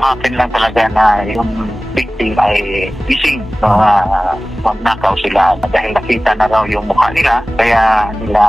happen lang talaga na yung victim ay gising no, uh, magnakaw sila dahil nakita na raw yung mukha nila kaya nila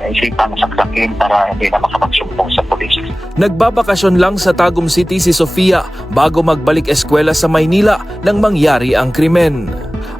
naisipang saksakin para hindi na makapagsumbong sa polis. Nagbabakasyon lang sa Tagum City si Sofia bago magbalik eskwela sa Maynila nang mangyari ang krimen.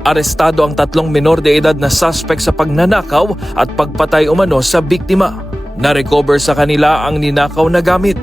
Arestado ang tatlong menor de edad na suspect sa pagnanakaw at pagpatay umano sa biktima. Na-recover sa kanila ang ninakaw na gamit.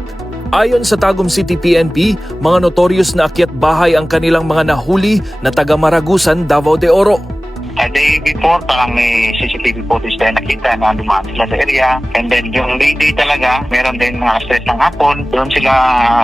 Ayon sa Tagum City PNP, mga notorious na akyat bahay ang kanilang mga nahuli na taga Maragusan, Davao de Oro. A day before, parang may CCTV footage tayo nakita na dumaan sila sa area. And then yung lady talaga, meron din mga stress ng hapon. Doon sila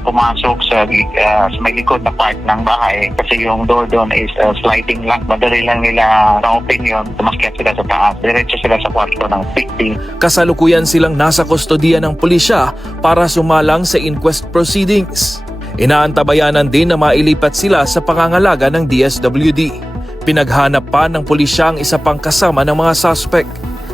pumasok sa, uh, sa may likod na part ng bahay. Kasi yung door doon is uh, sliding lang. Madali lang nila na opinion. Tumakyat sila sa taas. Diretso sila sa kwarto ng victim. Kasalukuyan silang nasa kustodiya ng pulisya para sumalang sa inquest proceedings. Inaantabayanan din na mailipat sila sa pangangalaga ng DSWD. Pinaghanap pa ng pulisya ang isa pang kasama ng mga suspect.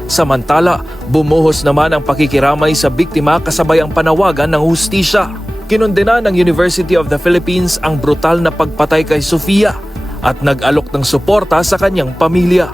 Samantala, bumuhos naman ang pakikiramay sa biktima kasabay ang panawagan ng hustisya. Kinundena ng University of the Philippines ang brutal na pagpatay kay Sofia at nag-alok ng suporta sa kanyang pamilya.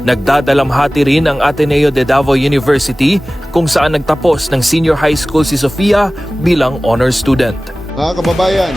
Nagdadalamhati rin ang Ateneo de Davao University kung saan nagtapos ng senior high school si Sofia bilang honor student. Mga kababayan,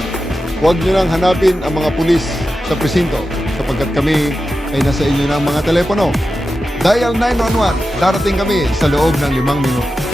huwag nyo lang hanapin ang mga pulis sa presinto sapagkat kami ay nasa inyo ng mga telepono. Dial 911, darating kami sa loob ng limang minuto.